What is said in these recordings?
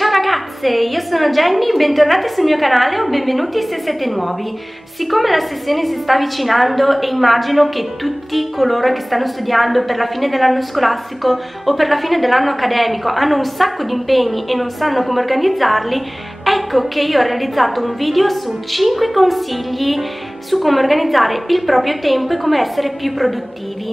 ciao ragazze, io sono Jenny, bentornate sul mio canale o benvenuti se siete nuovi. Siccome la sessione si sta avvicinando e immagino che tutti coloro che stanno studiando per la fine dell'anno scolastico o per la fine dell'anno accademico hanno un sacco di impegni e non sanno come organizzarli, ecco che io ho realizzato un video su 5 consigli su come organizzare il proprio tempo e come essere più produttivi.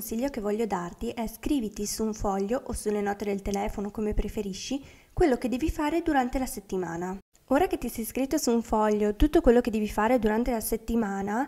Consiglio che voglio darti è scriviti su un foglio o sulle note del telefono, come preferisci, quello che devi fare durante la settimana. Ora che ti sei scritto su un foglio tutto quello che devi fare durante la settimana,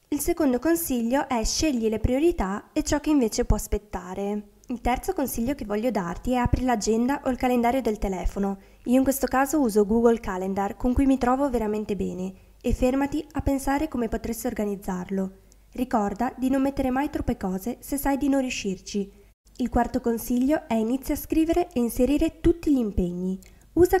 il secondo consiglio è scegli le priorità e ciò che invece può aspettare. Il terzo consiglio che voglio darti è apri l'agenda o il calendario del telefono. Io in questo caso uso Google Calendar con cui mi trovo veramente bene e fermati a pensare come potresti organizzarlo. Ricorda di non mettere mai troppe cose se sai di non riuscirci. Il quarto consiglio è inizia a scrivere e inserire tutti gli impegni. Usa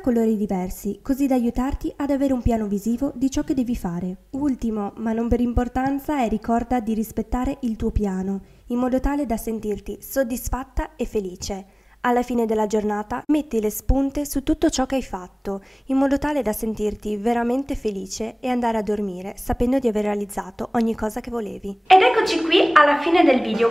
colori diversi, così da aiutarti ad avere un piano visivo di ciò che devi fare. Ultimo, ma non per importanza, è ricorda di rispettare il tuo piano, in modo tale da sentirti soddisfatta e felice. Alla fine della giornata metti le spunte su tutto ciò che hai fatto, in modo tale da sentirti veramente felice e andare a dormire sapendo di aver realizzato ogni cosa che volevi. Ed eccoci qui alla fine del video,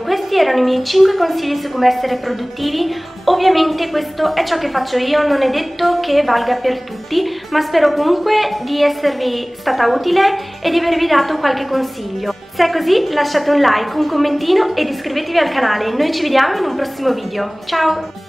questi erano i miei 5 consigli su come essere produttivi, ovviamente questo è ciò che faccio io, non è detto che valga per tutti, ma spero comunque di esservi stata utile e di avervi dato qualche consiglio. Se è così lasciate un like, un commentino ed iscrivetevi al canale, noi ci vediamo in un prossimo video, ciao!